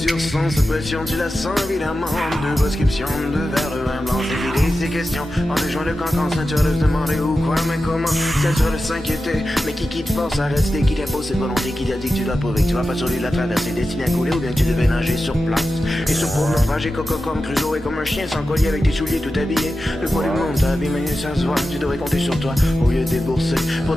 Voiture sans pression, tu la sens évidemment. Deux prescriptions, deux verres vin blanc. C'est vidé ces questions. En besoin de cancan, ceinture de se demander où, quoi, mais comment. Ceinture de s'inquiéter. Mais qui qui te force à rester Qui t'impose cette volonté Qui t'a dit que tu dois prouver que tu vas pas survivre la traversée destinée à couler ou bien que tu devais nager sur place. Et ce pauvre naufragé coco comme Crusoe et comme un chien sans collier avec tes souliers tout habillés. Le poids du monde t'a abîmé, ça se voit. Tu devrais compter sur toi au lieu de débourser. Pour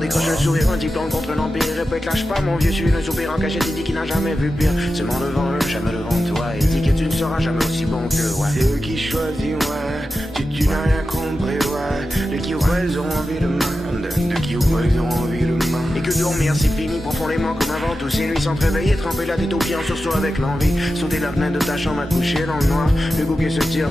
décrocher un sourire, un diplôme contre un empire. Répète, lâche pas mon vieux, suis un soupir en cachette. Il dit qu'il n'a jamais vu pire. Seulement devant eux, jamais devant toi. Il dit que tu ne seras jamais aussi bon que ouais. C'est eux qui choisissent, ouais. Tu, tu n'as rien compris, ouais. De qui ou quoi ils auront envie de main. De, de qui ou quoi ils auront envie de main. Et que dormir c'est fini profondément comme avant. Tous ces nuits sans te réveiller, tremper la tête au pied en sursaut avec l'envie. Sauter la fenêtre de ta chambre à coucher dans le noir. Le goût qui se tire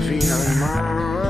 finalement.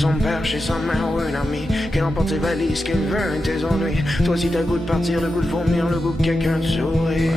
Son père, chez sa mère ou une amie Qu'elle emporte ses valises, qu'elle veut un tes ennuis. Toi aussi t'as goût de partir, le goût de vomir, le goût que quelqu'un te sourit.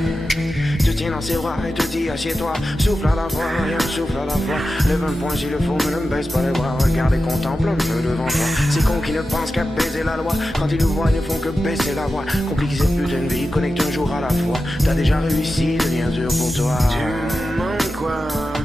Te tient dans ses bras et te dit assieds-toi. Souffle à la fois, rien souffle à la fois Lève un point s'il le faut, mais ne me baisse pas les bras. Regarde et contemple un peu devant toi. C'est con qui ne pense qu'à baiser la loi. Quand ils nous voient, ils ne font que baisser la voix. Compliquer cette putain de vie, connecte un jour à la fois. T'as déjà réussi, devient dur pour toi. Tu demandes quoi?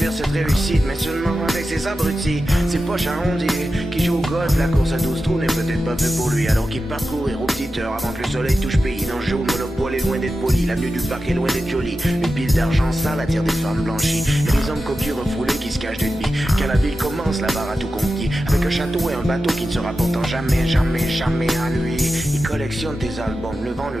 Cette réussite Mais seulement avec ces abrutis, ces poches arrondies Qui jouent au golf, la course à 12 trous n'est peut-être pas fait pour lui Alors qu'il parcourir aux petites heures avant que le soleil touche pays Dans le jeu, le monopole est loin d'être poli L'avenue du parc est loin d'être jolie. Une pile d'argent sale attire des femmes blanchies. Et des hommes copieux refoulés qui se cachent d'ennemis Quand la ville commence, la barre à tout conquis. Avec un château et un bateau qui ne sera pourtant jamais, jamais, jamais à lui. Il collectionne tes albums, le vent le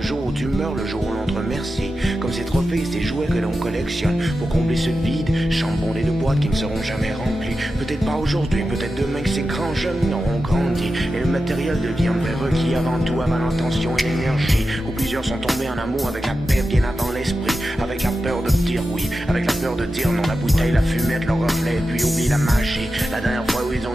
jour où tu meurs, le jour où l'on te remercie. Comme ces trophées, ces jouets que l'on collectionne. Pour combler ce vide, chambonné de boîtes qui ne seront jamais remplies. Peut-être pas aujourd'hui, peut-être demain que ces grands jeunes auront grandi. Et le matériel devient requis avant tout avant l'intention et l'énergie. Où plusieurs sont tombés en amour avec la paix bien avant l'esprit. Avec la peur de dire oui, avec la peur de dire non. La bouteille, la fumette, le reflet, puis oublie la magie. La dernière fois où ils ont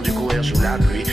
dû courir sous la pluie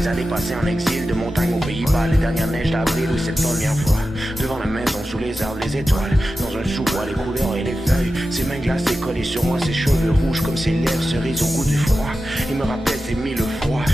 Les années passées en exil, de montagne aux Pays-Bas Les dernières neiges d'avril ou cette première fois Devant la maison, sous les arbres, les étoiles Dans un sous-bois, les couleurs et les feuilles. Ses mains glacées collées sur moi, ses cheveux rouges Comme ses lèvres cerises au goût du froid. Il me rappelle ces mille froids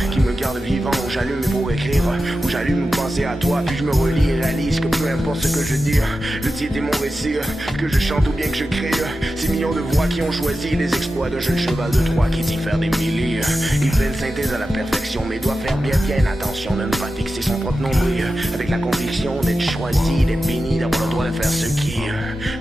Vivant, où j'allume pour écrire Où j'allume penser à toi, puis je me relis et réalise Que peu importe ce que je dis Le titre est mon récit Que je chante ou bien que je crie. Ces millions de voix qui ont choisi Les exploits d'un jeune cheval de Troie Qui dit faire des milliers. Il fait une synthèse à la perfection Mais doit faire bien bien attention. De ne pas fixer son propre nombril. Avec la conviction d'être choisi D'être béni, d'avoir le droit de faire ce qui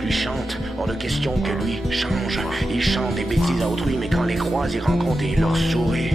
lui chante. Hors de question que lui change. Il chante des bêtises à autrui Mais quand les croise il rencontre et leur sourit.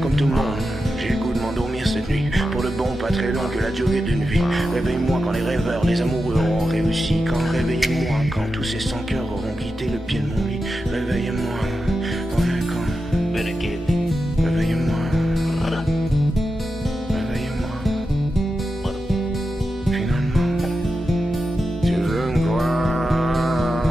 Comme tout le monde j'ai le goût de m'endormir cette nuit. Pour le bon pas très long que la durée d'une vie. Réveille-moi quand les rêveurs, les amoureux auront réussi. Quand réveillez-moi quand tous ces sans cœurs auront quitté le pied de mon lit. Réveillez-moi